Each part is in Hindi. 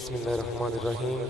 बसमीम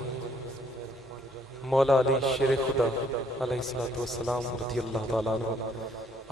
मौला शेर खुदा सलाम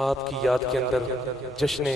आपकी याद के अंदर जश्न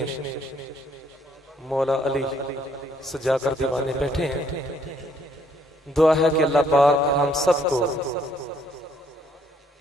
मौला अली सजा कर दीवाने बैठे हैं। दुआ है कि अल्लाह पाक हम सबको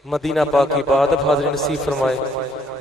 मदीना पाक की बात हाजिर नसीब फरमाए।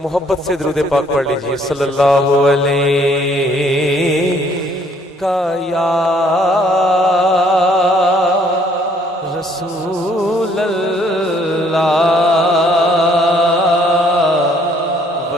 मोहब्बत से दरूद पाक पढ़ लीजिए। सल्लल्लाहु अलैहि का या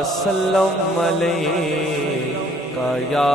वसल्लम अलैका या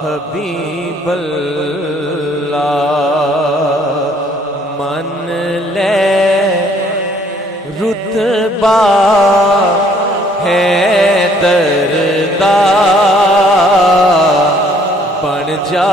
हबीब अल्लाह मन ले रुतबा है दरदा बन जा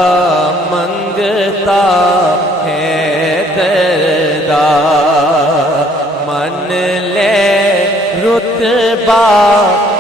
रुतबा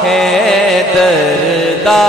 है दरदा,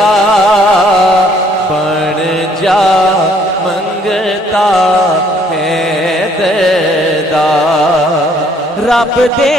बन जा मंगता है दरदा। रब दे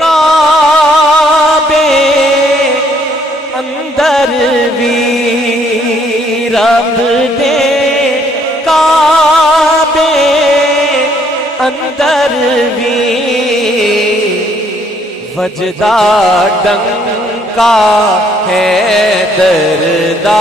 काबे अंदर भी, रब दे काबे अंदर भी। वजदा डंका है दरदा।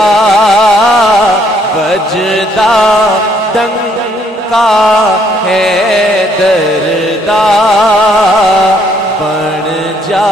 वजदा डंका है दरदा। बन जा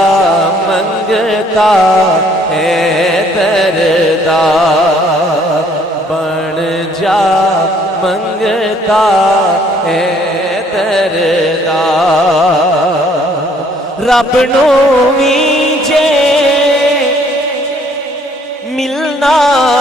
मंगता है दरदा। बन जा मंगता है दरदा। रब नु भी जे मिलना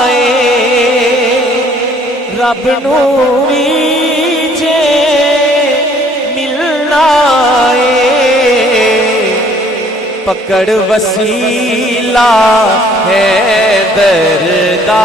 है। रब नु भी जे मिलना है। पकड़ वसीला है दरदा।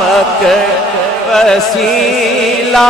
पकड़ वसीला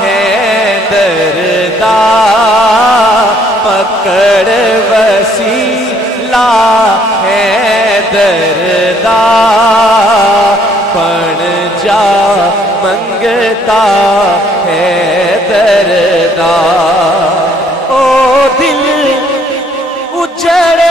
है दरदा। पकड़ वसीला है दरदा। पण जा मंगता है दरदा। ओ दिल उजड़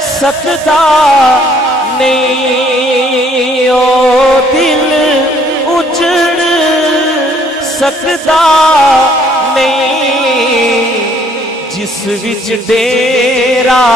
सकता नहीं। ओ दिल उजड़ सकता नहीं। जिस विच डेरा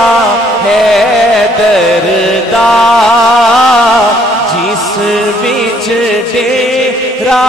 है दरदा। जिस विच डेरा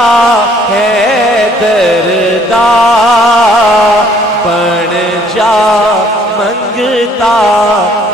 है दरदा। बन जा, मंगता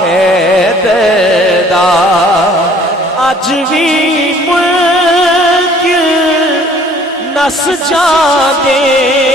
है दरदा। अज भी मुल्क नस जाते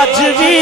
अज भी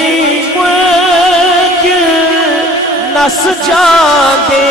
नस जाते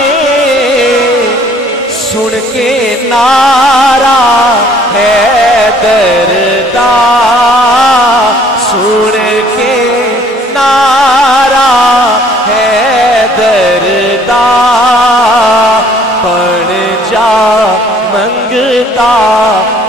सुन के नारा है दरदा। सुन के नारा है दरदा। पण जा, मंगता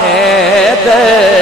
है दरदा।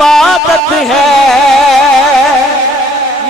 इबादत है।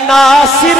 नासिर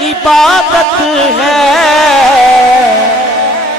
इबादत है।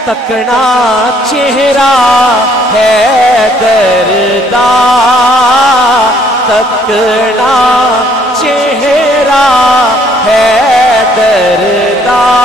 तकना चेहरा है दरदा। तकना चेहरा है दरदा।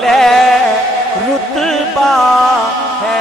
ले रुतबा है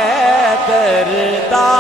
दरदा